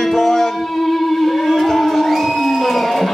you, Brian.